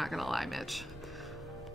not gonna lie, Mitch.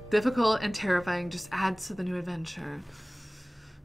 Difficult and terrifying just adds to the new adventure.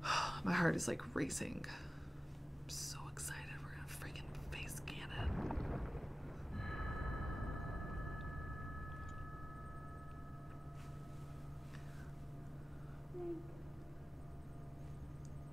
My heart is like racing. I'm so excited. We're gonna freaking face Ganon.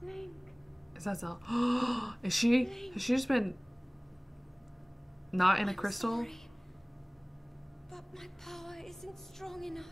Link. Is that Zell? is she? Has she just been not in a I'm crystal? sorry, but my strong enough.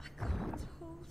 I can't hold.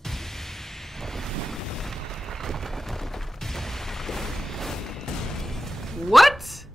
What?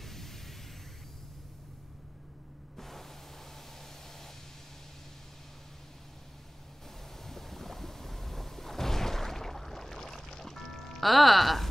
Ah.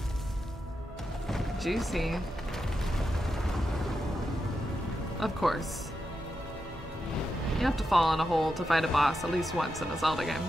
Juicy. Of course. Have to fall in a hole to fight a boss at least once in a Zelda game.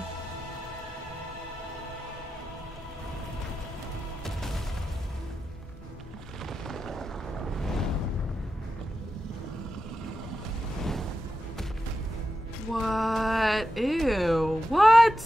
What? Ew. What?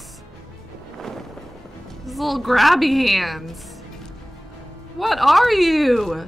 These little grabby hands. What are you?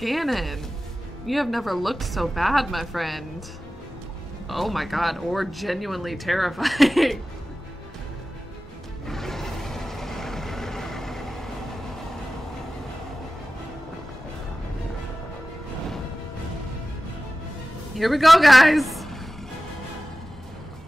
Ganon. You have never looked so bad, my friend. Oh my god, or genuinely terrifying. Here we go, guys.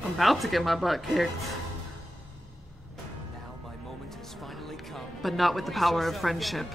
I'm about to get my butt kicked, Now my moment has finally come. but not with the power of friendship.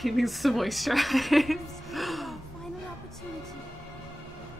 He needs to moisturize. Final opportunity.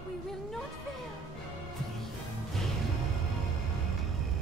We will not fail.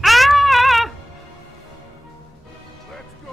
ah!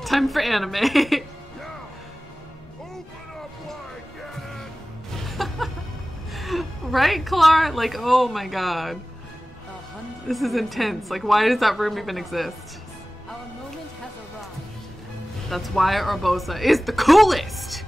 Time for anime. now. Open up wide, Ganon. right, Clara? Like, oh my god. This is intense. Like, why does that room even exist? That's why Urbosa is the coolest!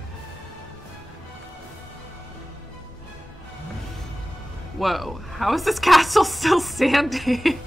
Whoa, how is this castle still standing?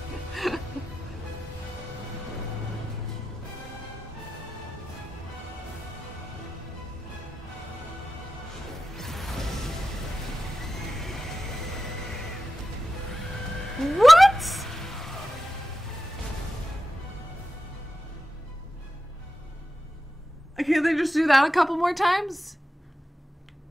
Just do that a couple more times?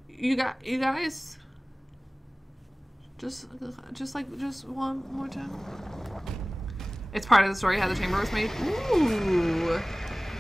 You got you guys. Just just like just one more time. It's part of the story how the chamber was made. Ooh.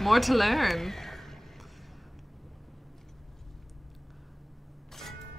More to learn.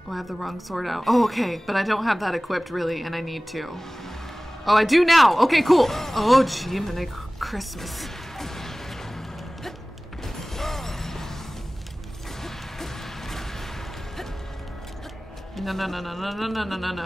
Oh, I have the wrong sword out. Oh, okay, but I don't have that equipped really, and I need to. Oh, I do now. Okay, cool. Oh, gee, Christmas. No, no, no, no, no, no, no, no, no, no.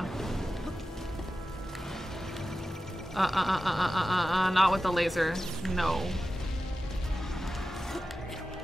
Uh, uh, uh, uh, uh, uh, uh, uh, not with the laser. No.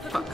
Fuck.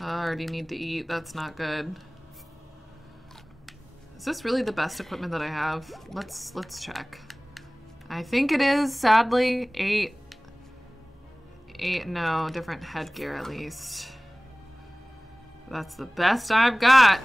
I already need to eat. That's not good. Is this really the best equipment that I have? Let's let's check. I think it is, sadly. Eight. Eight, no, different headgear at least. That's the best I've got.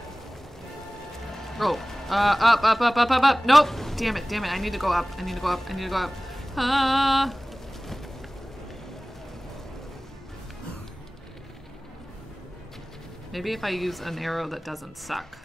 Oh, uh, up, up, up, up, up, up. Nope. Damn it, damn it. I need to go up. I need to go up. I need to go up. Ah. Maybe if I use an arrow that doesn't suck.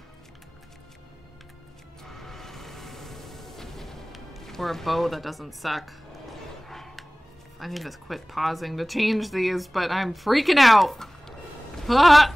Or a bow that doesn't suck. I need to quit pausing to change these, but I'm freaking out. Ah!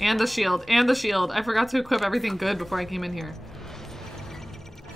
And the shield, and the shield. I forgot to equip everything good before I came in here.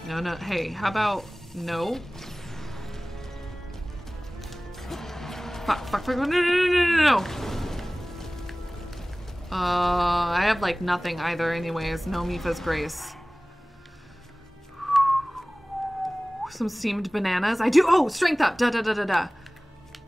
No, no. Hey, how about no? Fuck, fuck, fuck. No, no, no, no, no. Uh, I have like nothing either anyways. No Mipha's Grace. Some steamed bananas. I do- oh! Strength up! Da da da da da.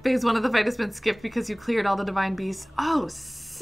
Phase one of the fight has been skipped because you cleared all the divine beasts. Oh,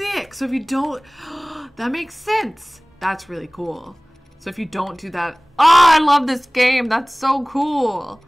sick. So if you don't, that makes sense. That's really cool. So if you don't do that, oh, I love this game. That's so cool.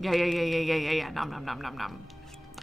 Yeah, yeah, yeah, yeah, yeah, yeah, yeah. Nom, nom, nom, nom, nom.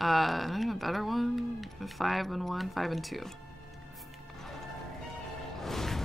Uh, I have a better one. Five and one, five and two.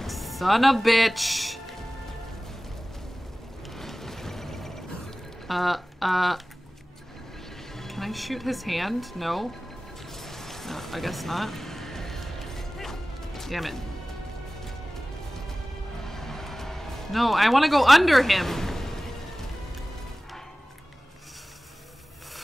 Son of a bitch. Uh, uh. Can I shoot his hand? No. No, I guess not. Damn it. No, I want to go under him.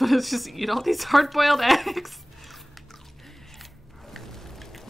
Let's just eat all these hard-boiled eggs.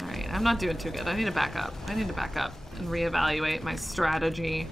Alright, I'm not doing too good. I need to back up. I need to back up and reevaluate my strategy.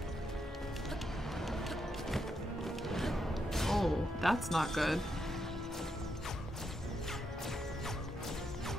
Oh, that's not good.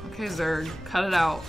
Okay, Zerg, cut it out.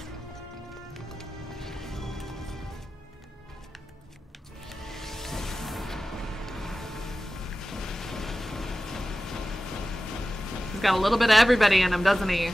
He's got a little bit of everybody in him, doesn't he?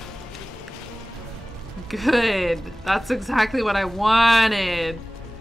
Good. That's exactly what I wanted.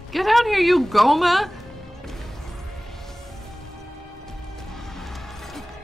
Get out here, you Goma!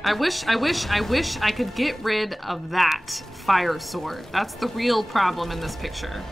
I wish, I wish, I wish I could get rid of that fire sword. That's the real problem in this picture.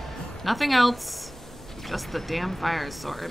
Nothing else, just the damn fire sword.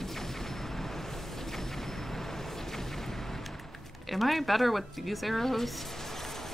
Am I better with these arrows?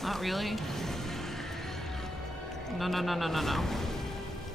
Not really. No, no, no, no, no, no.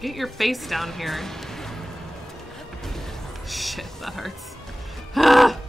Get your face down here. Shit, that hurts. Ah!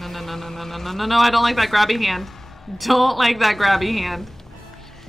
No, no, no, no, no, no, no, no, no, I don't like that grabby hand. Don't like that grabby hand.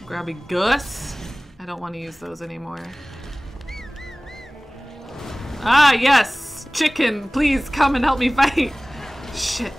Grabby Gus. I don't want to use those anymore. Ah, yes! Chicken, please come and help me fight! Shit.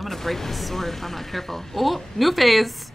I'm gonna break this sword if I'm not careful. Oh, new phase!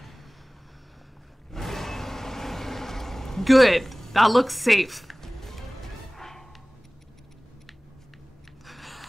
Good. That looks safe.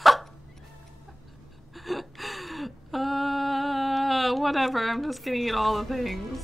uh, whatever. I'm just gonna eat all the things.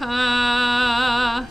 Uh,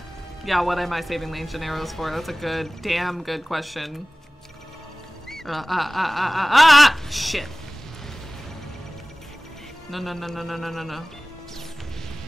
yeah, what am I saving Legion arrows for? That's a good, damn good question. Uh, uh, uh, uh, uh, uh, shit. No, no, no, no, no, no, no, no.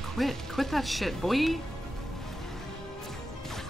Quit, quit that shit, boy.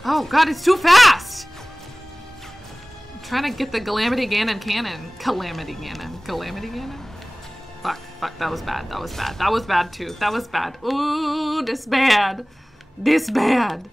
Oh god, it's too fast! I'm trying to get the Calamity Ganon cannon. Calamity Ganon. Calamity Ganon? Fuck, fuck, that was bad, that was bad. That was bad too, that was bad. Ooh, this bad. This bad.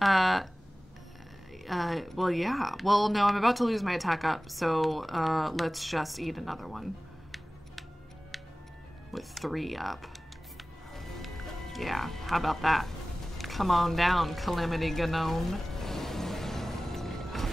Uh, uh, well, yeah. Well, no, I'm about to lose my attack up, so uh, let's just eat another one. With three up. Yeah, how about that? Come on down, Calamity Ganon.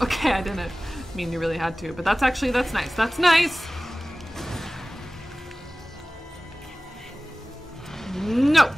Okay, I didn't mean you really had to, but that's actually, that's nice. That's nice! No!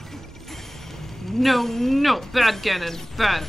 No, no, bad Ganon, bad.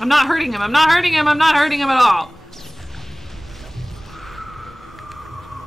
I'm not hurting him, I'm not hurting him, I'm not hurting him at all!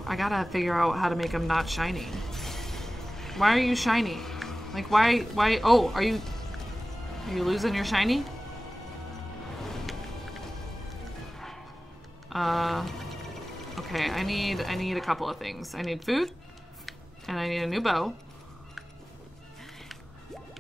I gotta figure out how to make him not shiny. Why are you shiny? Like, why, why, oh, are you, are you losing your shiny? Uh, okay, I need, I need a couple of things. I need food, and I need a new bow.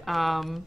Um,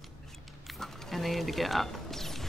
and I need to get up.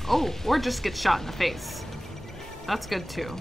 Oh, or just get shot in the face. That's good too.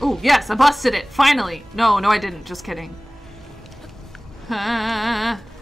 Oh, yes, I busted it, finally. No, no I didn't, just kidding.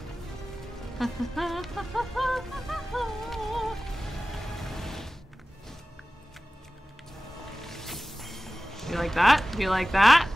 You like that? You like that?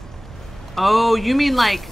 Oh, you mean like...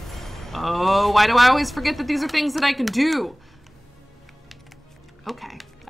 Oh, why do I always forget that these are things that I can do?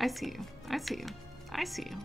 I see you. I see you. I see you.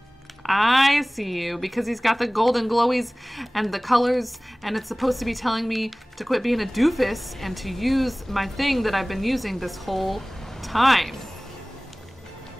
I see you. Because he's got the golden glowies and the colors, and it's supposed to be telling me to quit being a doofus and to use my thing that I've been using this whole time.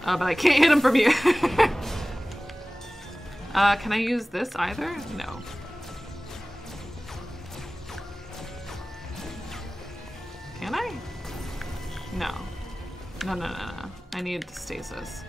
Uh, but I can't hit him from here. uh, can I use this either? No. Can I? No. No, no, no, no. I need stasis.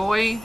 Boy.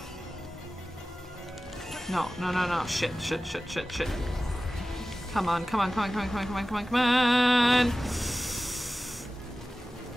No, no, no, no. Shit, shit, shit, shit, shit. Come on, come on, come on, come on, come on, come on, come on, come on.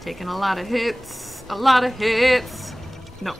Taking a lot of hits. A lot of hits. No.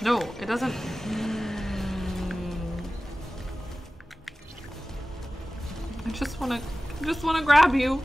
No, it doesn't. Mm. I just wanna, I just wanna grab you.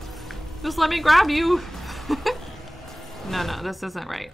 Just let me grab you. no, no, this isn't right.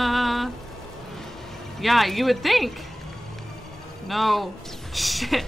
yeah, you would think. No. Shit.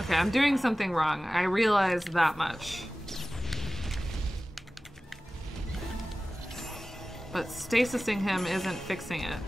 Okay, I'm doing something wrong. I realize that much. But stasising him isn't fixing it.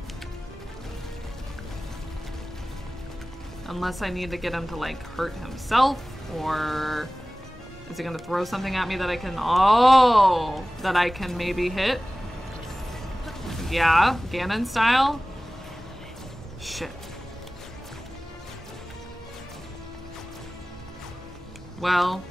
Unless I need to get him to like hurt himself or is he gonna throw something at me that I can oh that I can maybe hit? Yeah, Ganon style. Shit. Well,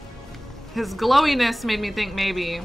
his glowiness made me think maybe.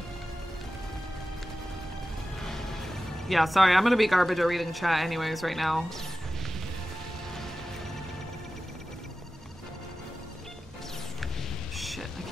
Yeah, sorry, I'm gonna be garbage at reading chat anyways right now.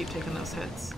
Keep taking those hits.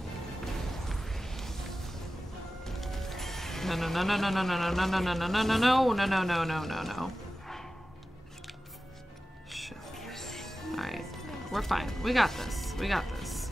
No, no, no, no, no, no, no, no, no, no, no, no, no, no, no, no, no, no, no, no. Shit. Alright. We're fine. We got this. We got this.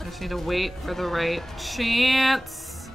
I just need to wait for the right chance.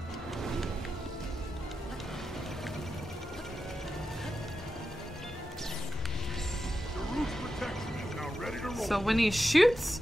The roof's protection is now ready to roll. So when he shoots,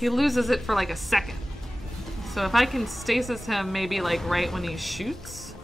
he loses it for like a second. So if I can stasis him maybe like right when he shoots.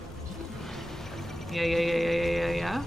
Yeah, yeah, yeah, yeah, yeah, yeah, yeah.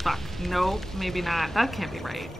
Fuck. No, maybe not. That can't be right.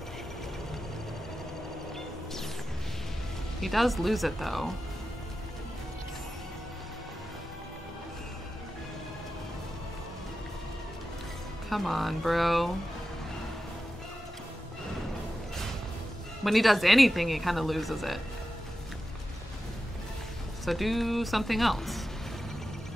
He does lose it though. Come on, bro. When he does anything, he kind of loses it. So do something else.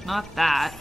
Not that.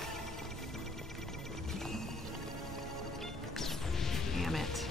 Damn it.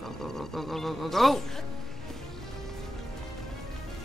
Go, go, go, go, go, go, go, go!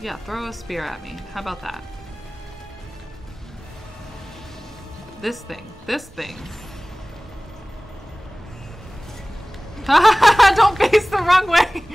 Yeah, throw a spear at me. How about that? This thing. This thing. Don't face the wrong way.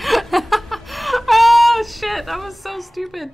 oh shit, that was so stupid.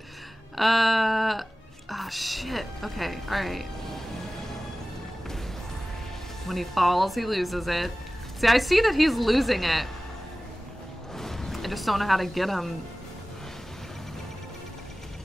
Uh oh shit. Okay, alright. When he falls, he loses it. See, I see that he's losing it. I just don't know how to get him.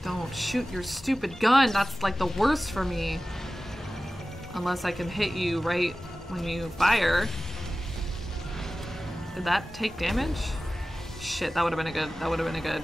Don't shoot your stupid gun. That's like the worst for me. Unless I can hit you right when you fire. Did that take damage? Shit, that would have been a good. That would have been a good.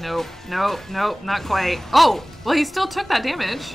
Nope, nope, nope, not quite. Oh, well, he still took that damage.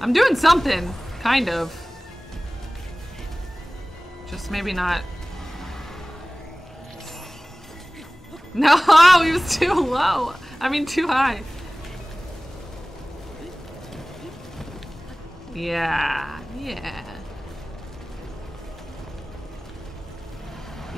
I'm doing something, kind of. Just maybe not. No, he was too low. I mean, too high. Yeah, yeah.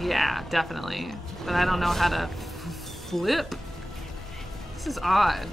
Yeah, definitely. But I don't know how to flip. This is odd.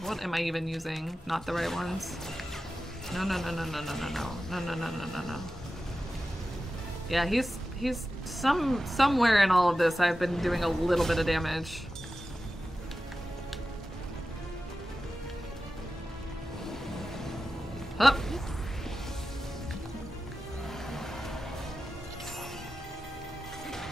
What am I even using? Not the right ones. No, no, no, no, no, no, no, no, no, no, no, no, no, no. Yeah, he's he's some somewhere in all of this. I've been doing a little bit of damage.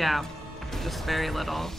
Yeah, just very little.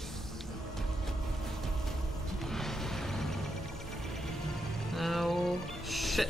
Oh, shit.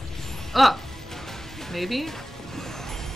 Up! Maybe?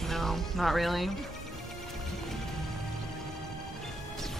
No, not really.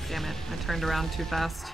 Damn it, I turned around too fast.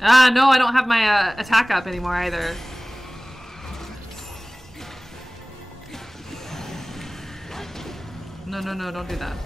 Ah, no, I don't have my uh, attack up anymore either. No, no, no, don't do that.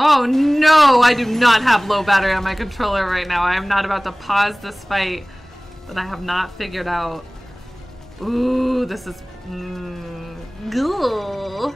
Oh no, I do not have low battery on my controller right now. I am not about to pause this fight that I have not figured out. Ooh, this is... Mm, ghoul.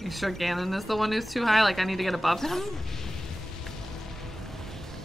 You sure Ganon is the one who's too high? Like I need to get above him?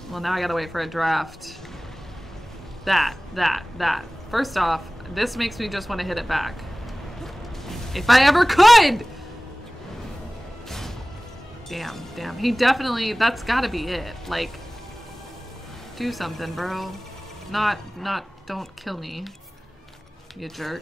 Well, now I gotta wait for a draft. That, that, that. First off, this makes me just want to hit it back. If I ever could! Damn, damn. He definitely, that's gotta be it. Like, do something, bro. Not, not, don't kill me. You jerk.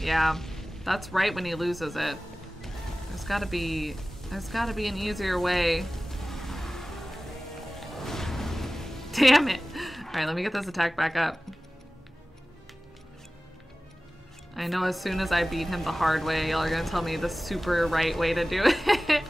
Yeah, that's right when he loses it. There's gotta be, there's gotta be an easier way. Damn it! Alright, let me get this attack back up. I know as soon as I beat him the hard way, y'all are gonna tell me the super right way to do it.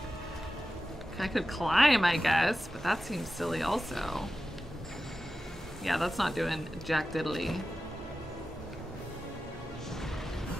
I could climb, I guess, but that seems silly also. Yeah, that's not doing jack diddly.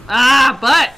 Ah, butts!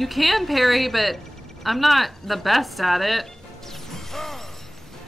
You can parry, but I'm not the best at it.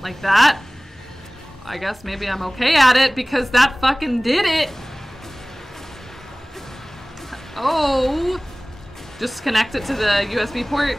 Like that. I guess maybe I'm okay at it because that fucking did it. Oh. Just connect it to the USB port.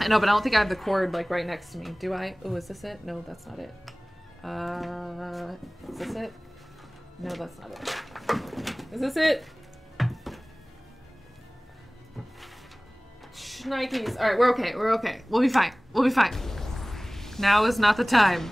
I know, but I don't think I have the cord like right next to me. Do I? Oh, is this it? No, that's not it. Uh, is this it? No, that's not it. Is this it? Nikes. All right, we're okay. We're okay. We'll be fine. We'll be fine. Now is not the time.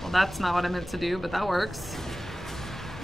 Well, that's not what I meant to do, but that works.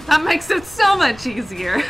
That makes it so much easier.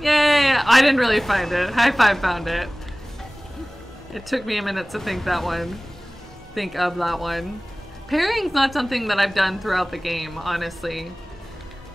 Yay! I didn't really find it. High Five found it. It took me a minute to think that one. Think of that one. Parrying's not something that I've done throughout the game, honestly.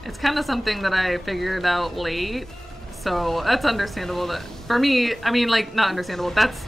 It's kind of something that I figured out late, so that's understandable. That for me, I mean, like not understandable. That's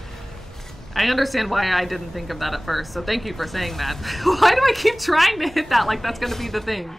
I understand why I didn't think of that at first. So thank you for saying that. why do I keep trying to hit that like that's gonna be the thing?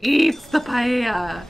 Eats the paella.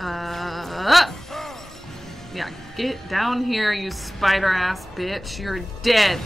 Uh, yeah, get down here, you spider ass bitch. You're dead.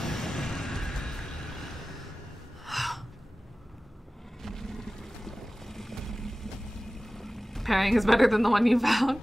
Parrying is better than the one you found.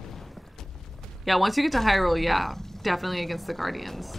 Yeah, once you get to Hyrule, yeah, definitely against the Guardians.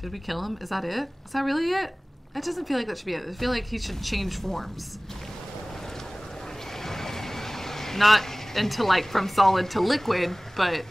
Did we kill him? Is that it? Is that really it? That doesn't feel like that should be it. I feel like he should change forms. Not into like from solid to liquid, but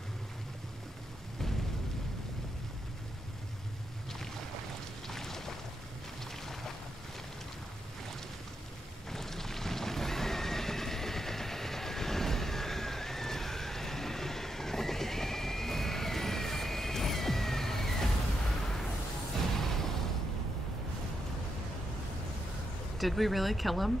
Did we really kill him?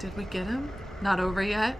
Did we get him? Not over yet?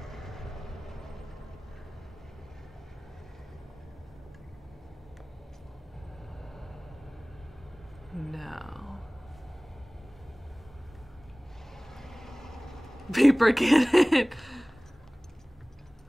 No. Paper cannon.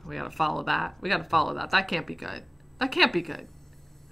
we gotta follow that. We gotta follow that. That can't be good. That can't be good.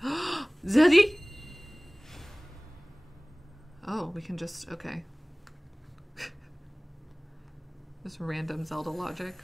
Zeddy? Oh, we can just, okay. Just random Zelda logic.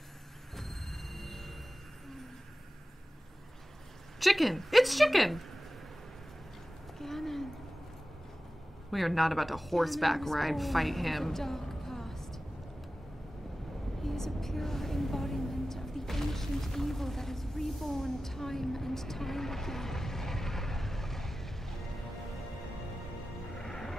Chicken! It's chicken! Ganon. We are not about to horseback ride fight him. He is a pure embodiment of the ancient evil that is reborn time and time again.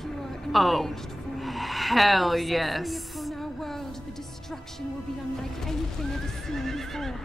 Pure, Oh, enraged form. Hell If yes. Free upon our world, the destruction will be unlike anything ever seen before.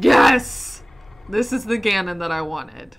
Yes! This is the Ganon that I wanted.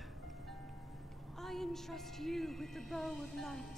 I entrust you with the bow of light,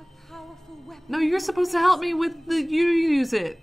a powerful weapon. No, you're supposed to help me with the you use it.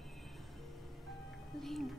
Link,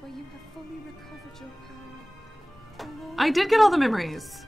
where you have fully recovered your power. I did get all the memories.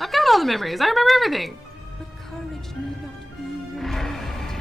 I've got all the memories. I remember everything. But courage need not be remembered,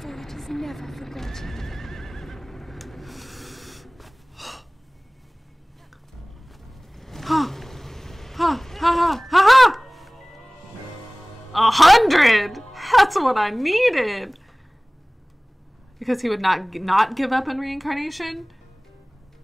for it is never forgotten. Ha! Ha! Ha! Ha! Ha! A hundred! That's what I needed! Because he would not not give up on reincarnation?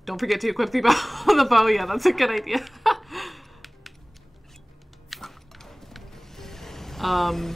Don't forget to equip the bow. the bow, yeah, that's a good idea. um,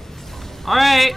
alright.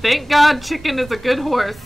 Thank God Chicken is a good horse. Is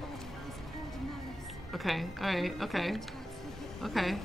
called malice. Okay, okay, okay.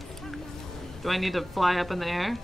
Do I need to fly up in the air?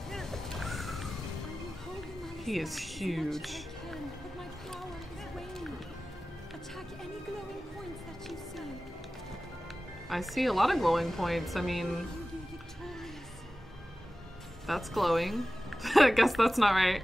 He is huge. I see a lot of glowing points. I mean, You be victorious. that's glowing. I guess that's not right.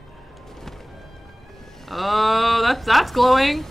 Oh, that's that's glowing.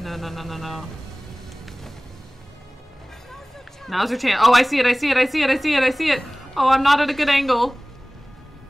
No, no, no, no, no. Now's your chance. Oh, I see it. I see it. I see it. I see it. I see it. Oh, I'm not at a good angle.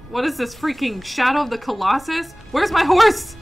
What is this freaking Shadow of the Colossus? Where's my horse?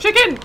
Chicken!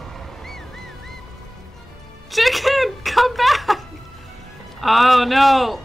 Oh no!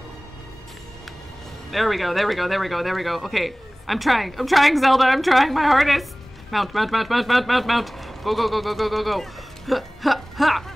There we go, there we go, there we go, there we go. Okay, I'm trying. I'm trying, Zelda. I'm trying my hardest. Mount, mount, mount, mount, mount, mount, mount. Go, go, go, go, go, go, go. Ha, ha, ha.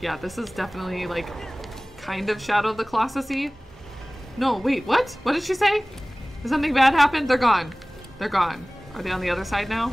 Yeah, this is definitely like kind of Shadow of the Colossus-y. No, wait, what? What did she say? Did something bad happen? They're gone. They're gone. Are they on the other side now?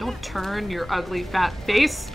Don't turn your ugly fat face.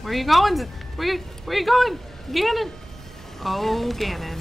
Where are you going? Where you, where you going? Ganon. Oh, Ganon.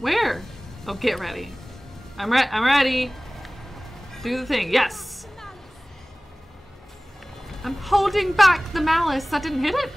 Where? Oh, get ready. I'm re- I'm ready. Do the thing. Yes. I'm holding back the malice. That didn't hit it?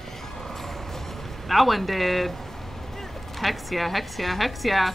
That one did. Hex yeah, hex yeah, hex yeah.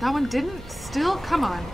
That one didn't? Still? Come on.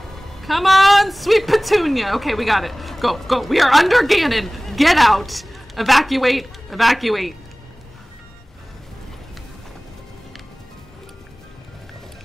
Come on, sweet petunia. Okay, we got it. Go, go. We are under Ganon. Get out. Evacuate. Evacuate.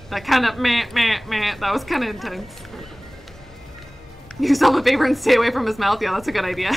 That kind of meh, meh, meh. That was kind of intense. Do yourself a favor and stay away from his mouth. Yeah, that's a good idea.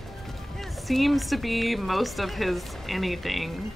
Seems to be most of his anything.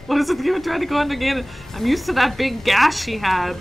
what is it you trying to go under Ganon? I'm used to that big gash he had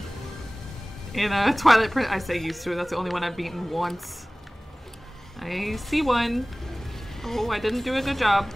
in a Twilight Prince. I say used to. That's the only one I've beaten once. I see one. Oh, I didn't do a good job.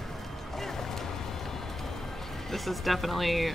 This is definitely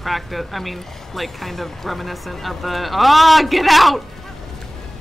practice. I mean, like kind of reminiscent of the. Ah, get out!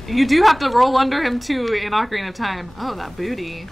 You do have to roll under him too in Ocarina of Time. Oh, that booty.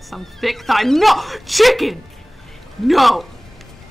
Some thick thigh. No! Chicken! No!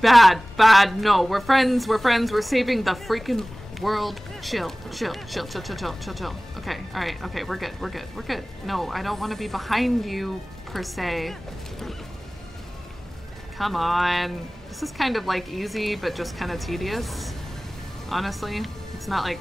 Bad, bad, no. We're friends, we're friends, we're saving the freaking world. Chill, chill, chill, chill, chill, chill, chill, chill. Okay, alright, okay, we're good, we're good, we're good. No, I don't want to be behind you, per se. Come on. This is kind of like easy, but just kind of tedious. Honestly. It's not like.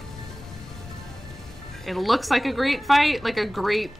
It looks like a great fight, like a great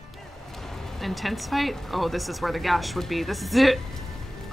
intense fight. Oh, this is where the gash would be. This is it.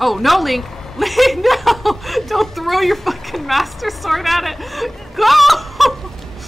Oh, no, Link. Link, no! Don't throw your fucking master sword at it. Go!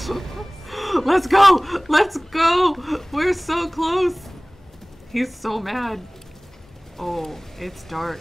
Let's go! Let's go! We're so close. He's so mad. Oh, it's dark.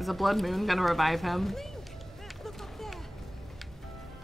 Is a blood moon gonna revive him?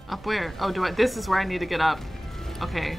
Up. Where? Oh, do I? This is where I need to get up. Okay.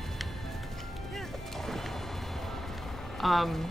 Um.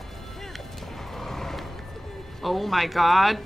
Oh my god.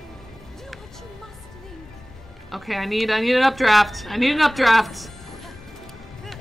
Okay, I need I need an updraft. I need an updraft.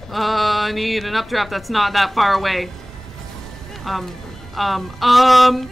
Uh, I need an updraft that's not that far away. Um, um, um.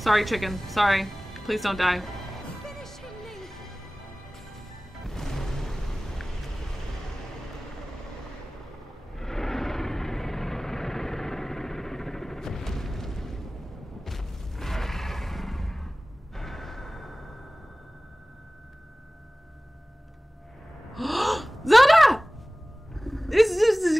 Sorry, chicken. Sorry. Please don't die.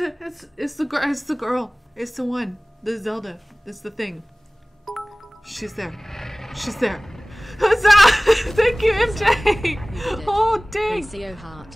It's it's, it's the girl. It's the girl. It's the one. The Zelda. It's the thing. She's there. She's there. Huzzah! Thank you, MJ. Oh dang!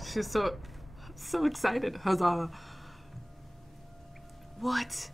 She's so so excited. Huzzah! What?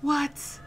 What?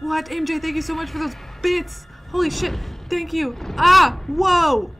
What? MJ, thank you so much for those bits. Holy shit! Thank you. Ah! Whoa!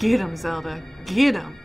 Get him, Zelda. Get him.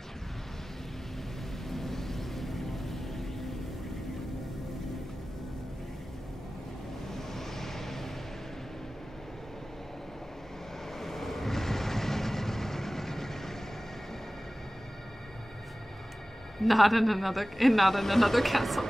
Not in another in not in another castle.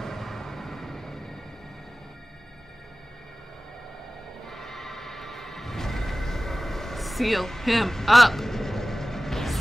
Seal him up.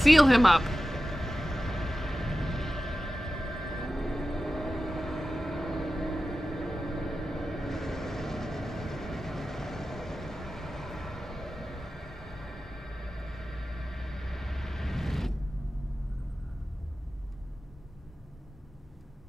Seal him up.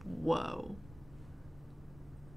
Whoa.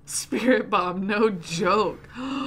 Spirit bomb, no joke.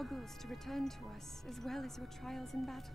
struggles to return to us, as well as your trials in battle.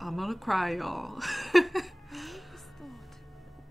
I'm gonna cry, y'all. I always thought,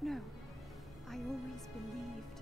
no, I always believed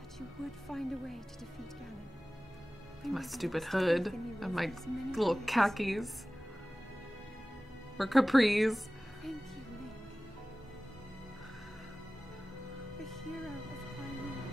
that you would find a way to defeat Ganon. My stupid hood faith in you and my little khakis. Or capris. Thank you, Link. The hero of Hyrule.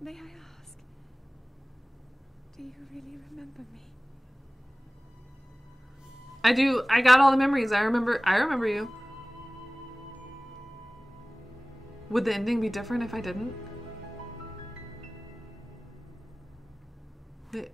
May I you really remember me? I do. I got all the memories. I remember. I remember you. Would the ending be different if I didn't?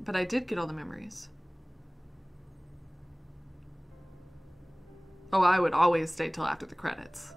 But I did get all the memories. Oh, I would always stay till after the credits.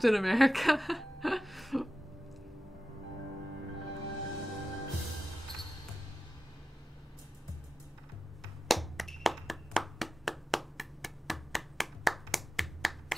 Captain America?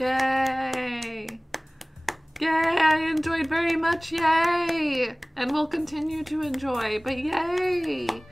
Yay! Yay! I enjoyed very much. Yay! And will continue to enjoy, but yay!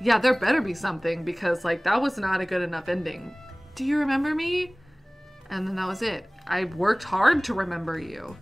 Yeah, there better be something because, like, that was not a good enough ending. Do you remember me? And then that was it. I worked hard to remember you.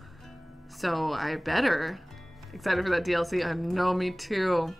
So I better. Excited for that DLC. I know, me too.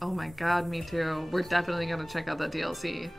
Oh my god, me too. We're definitely gonna check out that DLC.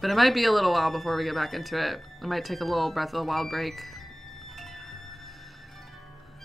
But it might be a little while before we get back into it. I might take a little Breath of the Wild break.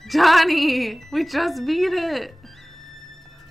Johnny! We just beat it!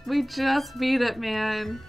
We just beat it, man.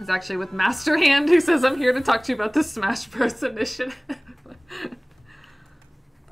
It's actually with Master Hand who says I'm here to talk to you about the Smash Bros. initiative.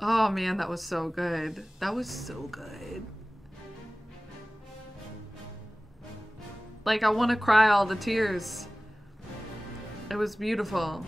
oh man, that was so good. That was so good. Like, I want to cry all the tears. It was beautiful.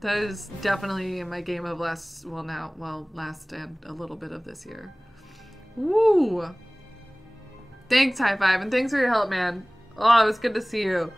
That is definitely my game of last, well now, well last and a little bit of this year. Woo! Thanks, high five, and thanks for your help, man. Oh, it was good to see you.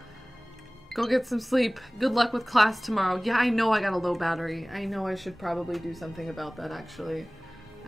Go get some sleep. Good luck with class tomorrow. Yeah, I know I got a low battery. I know I should probably do something about that actually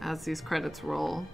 as these credits roll.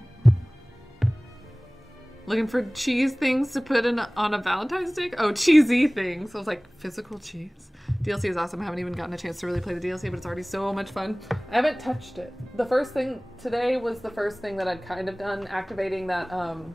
Looking for cheese things to put in on a Valentine's stick? Oh, cheesy things. I was like, physical cheese. DLC is awesome. I haven't even gotten a chance to really play the DLC, but it's already so much fun. I haven't touched it. The first thing today was the first thing that I'd kind of done, activating that, um,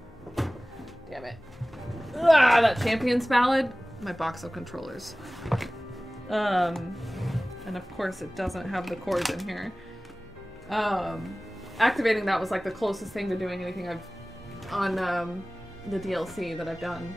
damn it. Ah, that Champions Ballad. My box of controllers. Um, and of course it doesn't have the cords in here. Um, activating that was like the closest thing to doing anything I've on um, the DLC that I've done.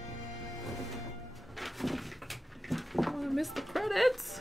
Miss the credits.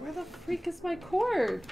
Where the freak is my cord?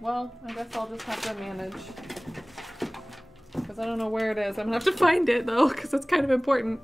Well, I guess I'll just have to manage. Because I don't know where it is. I'm gonna have to find it though, because it's kind of important.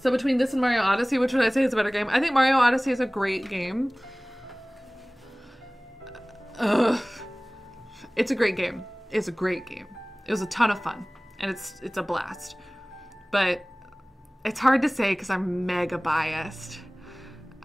So between this and Mario Odyssey, which would I say is a better game? I think Mario Odyssey is a great game. Ugh. It's a great game. It's a great game. It was a ton of fun, and it's it's a blast. But it's hard to say because I'm mega biased.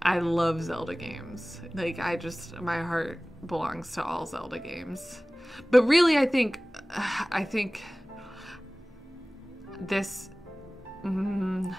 I love Zelda games. Like I just my heart belongs to all Zelda games. But really, I think I think this. Mm,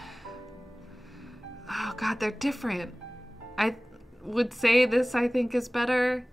oh God, they're different. I would say this. I think is better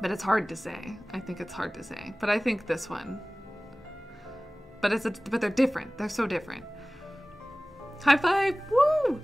but it's hard to say. I think it's hard to say. But I think this one. But it's a, but they're different. They're so different. High five! Woo!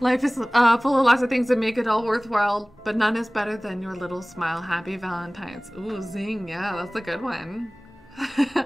Life is uh, full of lots of things that make it all worthwhile, but none is better than your little smile. Happy Valentine's. Ooh, zing. Yeah, that's a good one.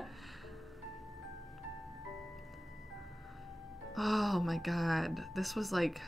oh my god. This was like.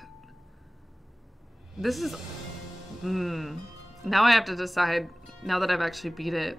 This is. Mmm. Now I have to decide now that I've actually beat it,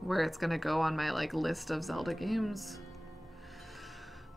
where it's gonna go on my like list of Zelda games.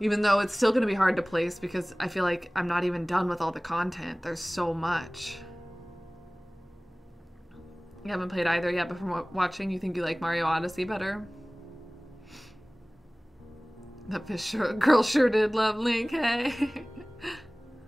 Even though it's still gonna be hard to place because I feel like I'm not even done with all the content. There's so much. You haven't played either yet, but from watching, you think you like Mario Odyssey better? That fish sure, girl sure did love Link, hey?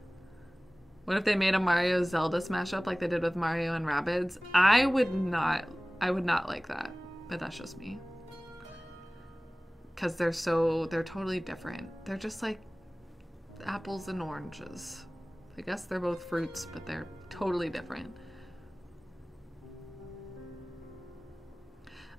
what if they made a Mario Zelda smash up like they did with Mario and Rabbids? I would not I would not like that, but that's just me. Because they're so, they're totally different. They're just like apples and oranges. I guess they're both fruits, but they're totally different.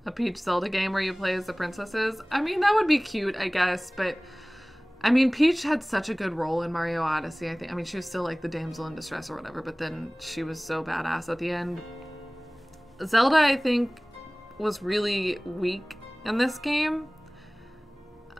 A Peach Zelda game where you play as the princesses? I mean, that would be cute, I guess, but I mean, Peach had such a good role in Mario Odyssey. I think, I mean, she was still like the damsel in distress or whatever, but then she was so badass at the end. Zelda, I think, was really weak in this game.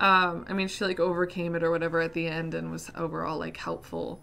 Um, I mean, she like overcame it or whatever at the end and was overall like helpful.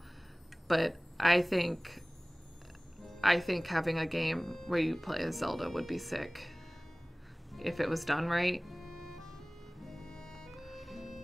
But I think, I think having a game where you play as Zelda would be sick if it was done right.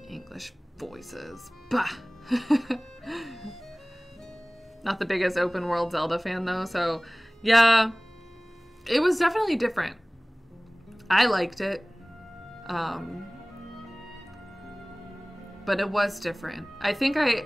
English voices. Bah! Not the biggest open world Zelda fan though, so yeah, it was definitely different. I liked it. Um, but it was different. I think I.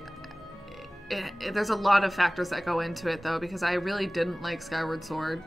It, it, there's a lot of factors that go into it though, because I really didn't like Skyward Sword.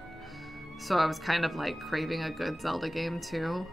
So I was kind of like craving a good Zelda game too.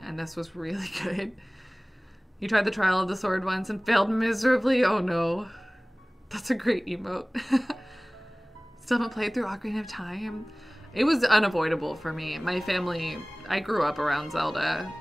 And this was really good. You tried the Trial of the Sword once and failed miserably? Oh no. That's a great emote. Still haven't played through Ocarina of Time. It was unavoidable for me. My family, I grew up around Zelda.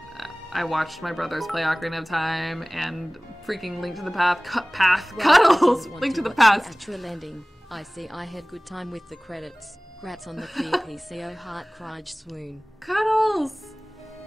I watched my brothers play Ocarina of Time and freaking Link to the Path, cut path, Well, cuddles, Link to the watch Past. actual ending. I see. I had good time with the credits. Grats on the PPCO oh, heart cried swoon. Cuddles!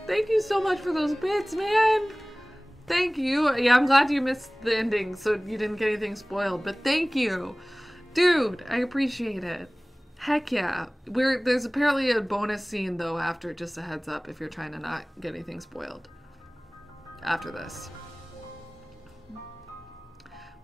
Thank you so much for those bits, man! Thank you. Yeah, I'm glad you missed the ending so you didn't get anything spoiled, but thank you. Dude, I appreciate it. Heck yeah. We're there's apparently a bonus scene though after just a heads up if you're trying to not get anything spoiled. After this.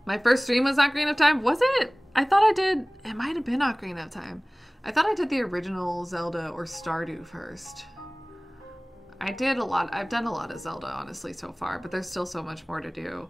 My first stream was Ocarina of Time. Was it? I thought I did. It might have been Ocarina of Time. I thought I did the original Zelda or Stardew first. I did a lot. I've done a lot of Zelda, honestly, so far, but there's still so much more to do.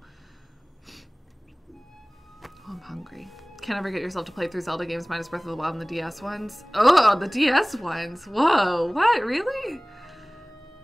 Oh, I'm hungry. Can't ever get yourself to play through Zelda games minus Breath of the Wild and the DS ones. Oh, the DS ones. Whoa, what? Really?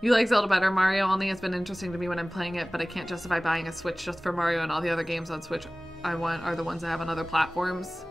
You like Zelda better? Mario only has been interesting to me when I'm playing it, but I can't justify buying a Switch just for Mario and all the other games on Switch I want are the ones I have on other platforms.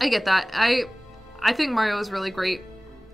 I get that. I I think Mario is really great,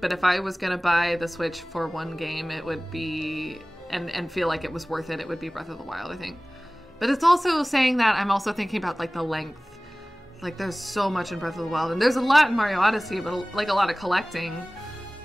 but if I was gonna buy the Switch for one game, it would be and and feel like it was worth it, it would be Breath of the Wild, I think. But it's also saying that I'm also thinking about like the length. Like there's so much in Breath of the Wild, and there's a lot in Mario Odyssey, but like a lot of collecting.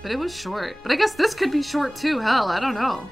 But it was short. But I guess this could be short too. Hell, I don't know.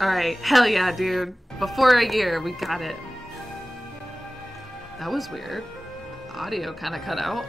All right, hell yeah, dude. Before a year, we got it. That was weird. Audio kind of cut out.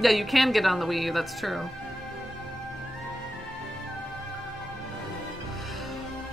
Yeah, you can get on the Wii U, that's true.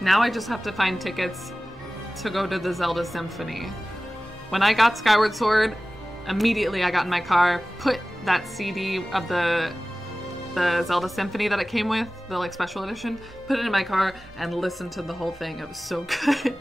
Now I just have to find tickets to go to the Zelda Symphony. When I got Skyward Sword, immediately I got in my car, put that CD of the the Zelda Symphony that it came with, the like special edition, put it in my car and listened to the whole thing. It was so good.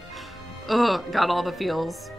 oh, got all the feels.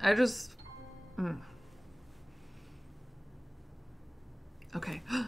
I just. Mm. Okay.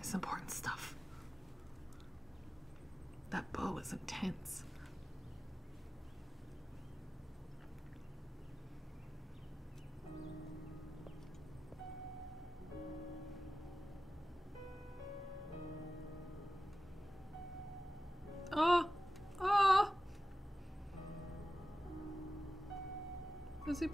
It's important stuff. That bow is intense.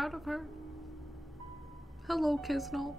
Proud of her? Hello, Kisnell.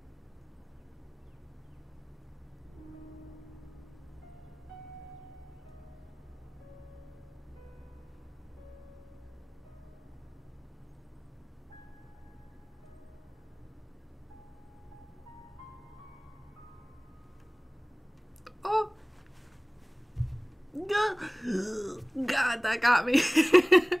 God, that got me.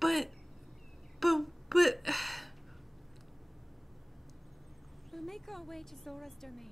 but, but, but. We'll make our way to Zora's domain.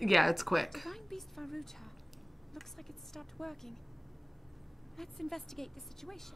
Yeah, it's quick. Divine Beast. Looks like it's stopped working. Let's investigate the situation.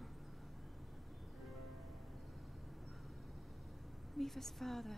Mipha's father.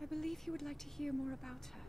I believe he would like to hear more about her.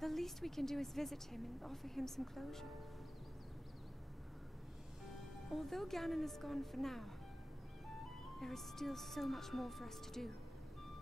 The least we can do is visit him and offer him some closure. Although Ganon is gone for now, there is still so much more for us to do,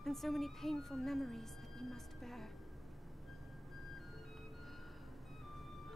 and so many painful memories that we must bear.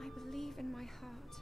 I believe in my heart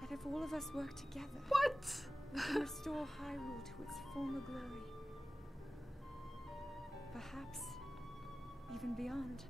that if all of us work together, What? we can restore Hyrule to its former glory. Perhaps even beyond,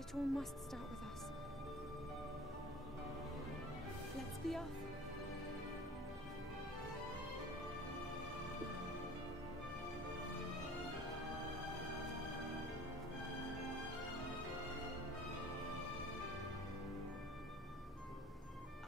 it all must start with us. Let's be off.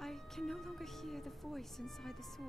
I can no longer hear the voice inside the sword.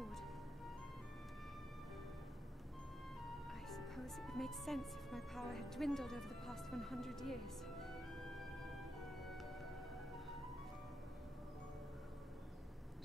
I suppose it would make sense if my power had dwindled over the past 100 years.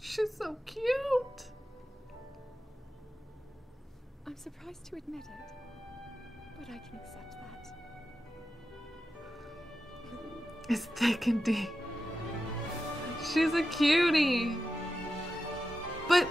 She's so cute. I'm surprised to admit it, but I can accept that. It's thick and deep. She's a cutie. But.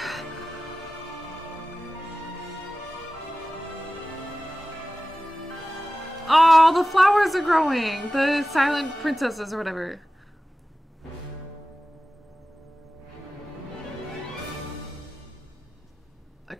Oh, the flowers are growing. The silent princesses or whatever.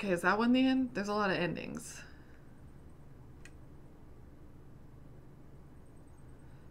Okay, is that one the end? There's a lot of endings.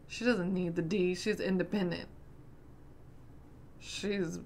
She doesn't need the D. She's independent. She's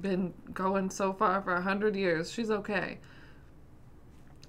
been going so far for a hundred years. She's okay.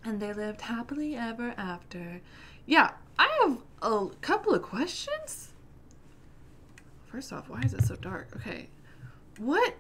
And they lived happily ever after. Yeah, I have a couple of questions. First off, why is it so dark? Okay. What?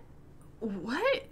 What?